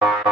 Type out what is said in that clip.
Bye.